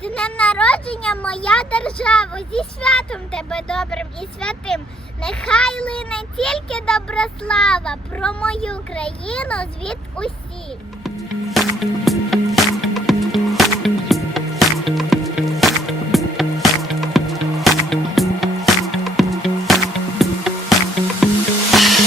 З днем народження моя держава, зі святом тебе добрим і святим. Нехай лине тільки добра слава про мою країну звід усіх.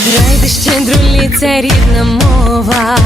Грайте щедрулі, це рідна мова,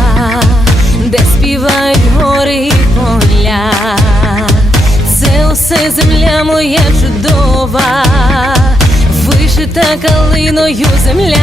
де співають гори і поля. Це земля моя чудова, вишита калиною земля,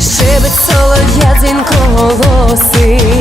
щебет солов'я дзвінко голосить,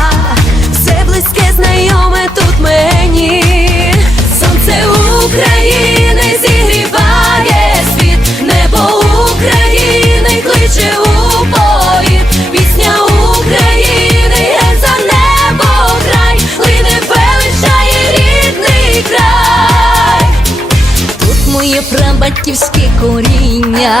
моє прабатьківське коріння,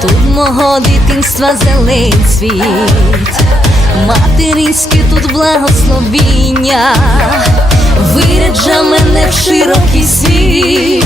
тут мого дитинства зелень світ, материнське тут благословіння, виряджа мене в широкий світ,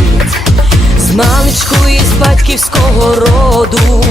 з маличку із батьківського роду,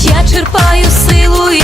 я черпаю силу і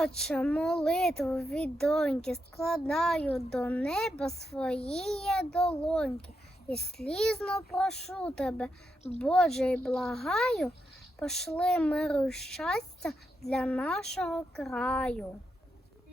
Отче, молитву від доньки, складаю до неба свої долоньки. І слізно прошу тебе, Боже, і благаю, пошли миру щастя для нашого краю.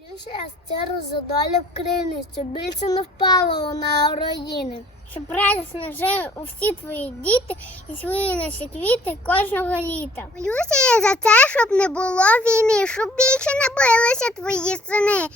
Щастя за долю в країни, більше не впало на руїни. Щоб радісно жили усі твої діти і свої наші квіти кожного літа. Молюся я за те, щоб не було війни, щоб більше не билися твої сини.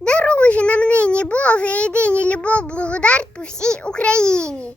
Даруй нам нині Боже єдині любов, благодать по всій Україні.